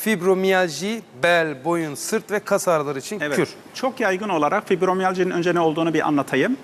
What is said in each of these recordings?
Fibromiyalji, bel, boyun, sırt ve kas ağrıları için Evet. kür. Çok yaygın olarak fibromiyalcinin önce ne olduğunu bir anlatayım.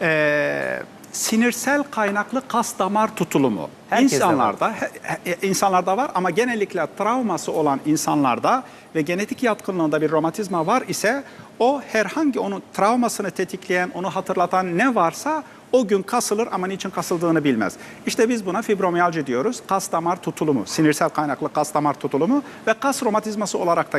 Ee, sinirsel kaynaklı kas damar tutulumu. Herkeste insanlarda he- he- insanlarda var ama genellikle travması olan insanlarda ve genetik yatkınlığında bir romatizma var ise o herhangi onun travmasını tetikleyen, onu hatırlatan ne varsa o gün kasılır ama niçin kasıldığını bilmez. İşte biz buna fibromiyalji diyoruz. Kas damar tutulumu, sinirsel kaynaklı kas damar tutulumu ve kas romatizması olarak da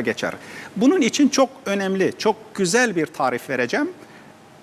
geçer. Bunun için çok önemli, çok güzel bir tarif vereceğim.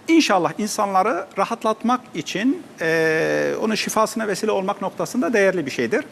İnşallah insanları rahatlatmak için eee onun şifasına vesile olmak noktasında değerli bir şeydir.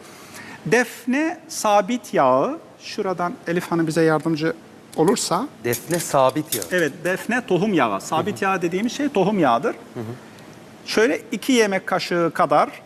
Defne sabit yağı, şuradan Elif Hanım bize yardımcı olursa, Defne sabit yağ. Evet, defne tohum yağı. Sabit yağ dediğimiz şey tohum yağıdır. Şöyle iki yemek kaşığı kadar,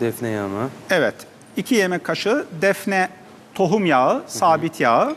Defne yağı mı? evet, iki yemek kaşığı defne tohum yağı, sabit yağı,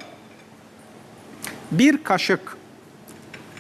bir kaşık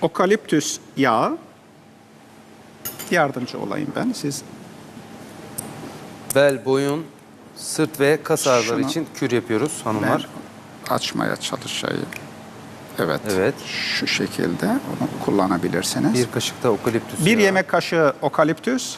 okaliptüs yağı, yardımcı olayım ben, siz Bel, boyun, sırt ve kas ağrıları için kür yapıyoruz hanımlar. açmaya çalışayım. Evet, Evet. şu şekilde onu kullanabilirsiniz. Bir kaşık da okaliptüs Bir yağı. yemek kaşığı okaliptüs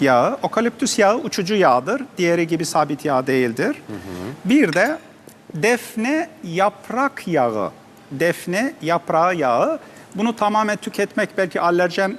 yağı. Okaliptüs yağı uçucu yağdır. Diğeri gibi sabit yağ değildir. Bir de defne yaprak yağı. Defne yaprağı yağı. Bunu tamamen tüketmek belki alerjen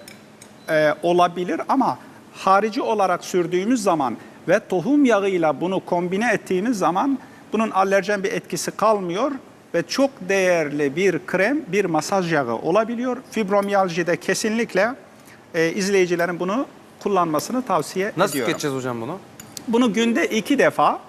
e, olabilir ama harici olarak sürdüğümüz zaman ve tohum yağıyla bunu kombine ettiğimiz zaman bunun alerjen bir etkisi kalmıyor ve çok değerli bir krem, bir masaj yağı olabiliyor. Fibromiyajide kesinlikle e, izleyicilerin bunu kullanmasını tavsiye Nasıl ediyorum. tüketeceğiz hocam bunu? Bunu günde iki defa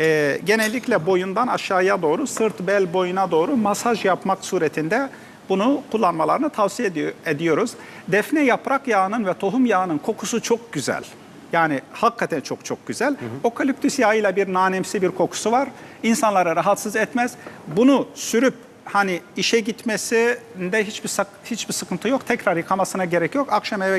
e, genellikle boyundan aşağıya doğru, sırt bel boyuna doğru masaj yapmak suretinde bunu kullanmalarını tavsiye ediyor- ediyoruz. Defne yaprak yağının ve tohum yağının kokusu çok güzel. Yani hakikaten çok çok güzel. Okaliptüs yağıyla bir nanemsi bir kokusu var. İnsanları rahatsız etmez. Bunu sürüp hani işe gitmesinde hiçbir hiçbir sıkıntı yok. Tekrar yıkamasına gerek yok. Akşam eve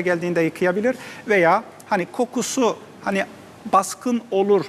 geldiğinde yıkayabilir veya hani kokusu hani baskın olur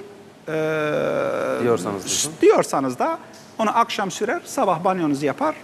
eee, Diyorsanız diyorsun. diyorsanız da onu akşam sürer, sabah banyonuzu yapar,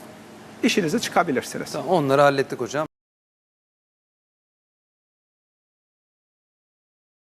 işinize çıkabilirsiniz. Tamam, onları hallettik hocam.